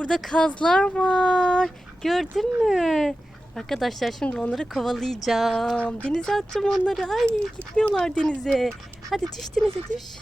burada kazlar var. Gördün mü? Arkadaşlar şimdi onları kovalayacağım. Denize atacağım onları. Ay gitmiyorlar denize. Hadi düş denize düş.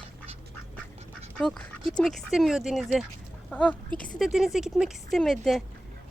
Yok gitmek istemiyor denize. Aa, ikisi de denize gitmek istemedi.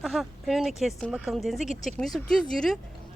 Aha önünü kestim bakalım denize gidecek mi? Yusuf düz yürü.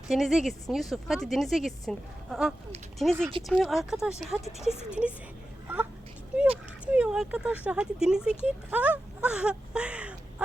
Denize gitsin Yusuf. Hadi denize gitsin. Aa, denize gitmiyor arkadaşlar. Hadi denize denize. Aa, gitmiyor gitmiyor arkadaşlar. Hadi denize git. Aa, aa.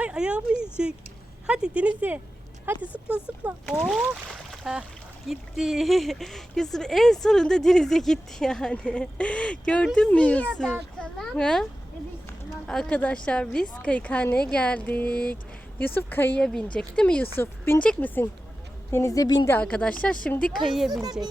Ay ayağımı yiyecek. Hadi denize. Hadi zıpla zıpla. Oh. Heh, gitti. Yusuf en sonunda denize gitti yani. Gördün mü Yusuf? Ha? Arkadaşlar biz kayıkhaneye geldik. Yusuf kayıya binecek değil mi Yusuf? Binecek misin? Denize bindi arkadaşlar. Şimdi kayıya binecek.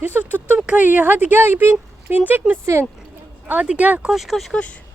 Yusuf tuttum kayıyı. Hadi gel bin. Binecek misin? Hadi gel koş koş koş.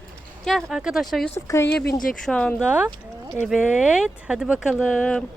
Gel arkadaşlar Yusuf kayıya binecek şu anda. Evet. Hadi bakalım.